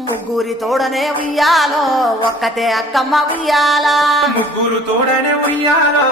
ముగ్గురి తోడనే ఉయ్యాలో ఒక్కతే అక్కమ్మ ఉయ్యాలా? ముగ్గురు తోడనే ఉయ్యాలో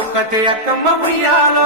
ఒక్కతే అక్కమ్మ ఉయ్యాలో.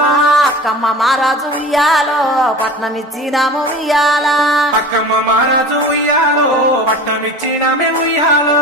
అక్కమ్మ మహారాజు ఉయ్యాలో పట్నం ఇచ్చినాము ఉయ్యాలా? అక్కమ్మ మహారాజు ఉయ్యాలో పెద్దోడు ప్రేమన్న ఉయ్యాలో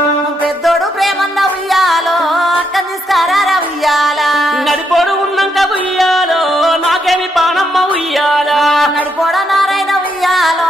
అక్క తీసుకారా ఉయ్యాలా నడిపోడు ఉన్నాక ఉయ్యాలో నాకేమి పానమ్మ ఉయ్యాలా? నడిపోడ నారాయణ ఉయ్యాలో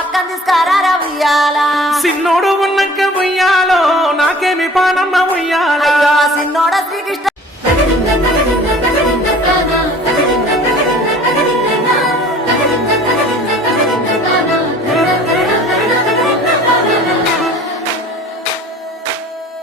అక్క తీసుకారా ఉయ్యాలా?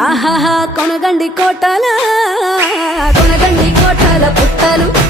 ఆహాహా కొనగండి కోటల కొనగండి కోటల పుట్టలు.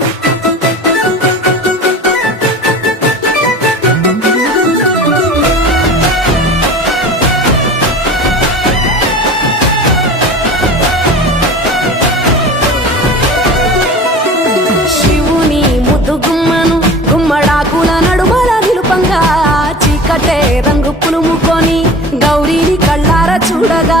రంగు గౌరీని కళ్ళార చూడగా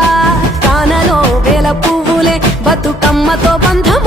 కానలో వేల పువ్వులే బతుకమ్మతో బంధం